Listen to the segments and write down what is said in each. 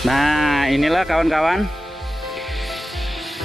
Nah, inilah kawan-kawan.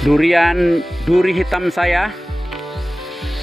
Durian duri hitam saya.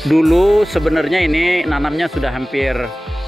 Dulu sebenarnya ini nanamnya sudah hampir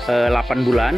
eh, 8 bulan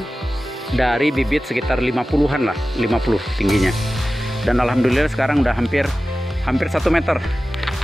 dari bibit sekitar 50-an lah, 50 tingginya. Dan alhamdulillah sekarang udah hampir hampir 1 meter.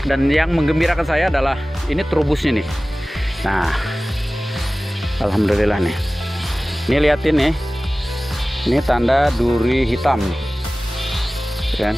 Dan yang menggembirakan saya adalah ini terubusnya nih. Nah, alhamdulillah nih. Ini liatin nih. Ini tanda duri hitam kan?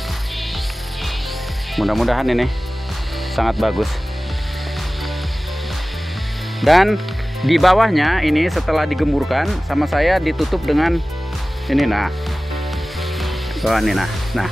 Mudah-mudahan ini sangat bagus. Dan di bawahnya ini setelah digemburkan sama saya ditutup dengan ini nah. Bawah ini nah. Nah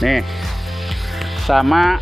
nih. Sama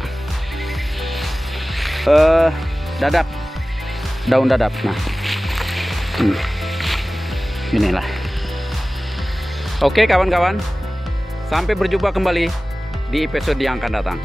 eh dadap. Daun dadap nah. Hmm. inilah. Oke kawan-kawan Sampai berjumpa kembali di episode yang akan datang.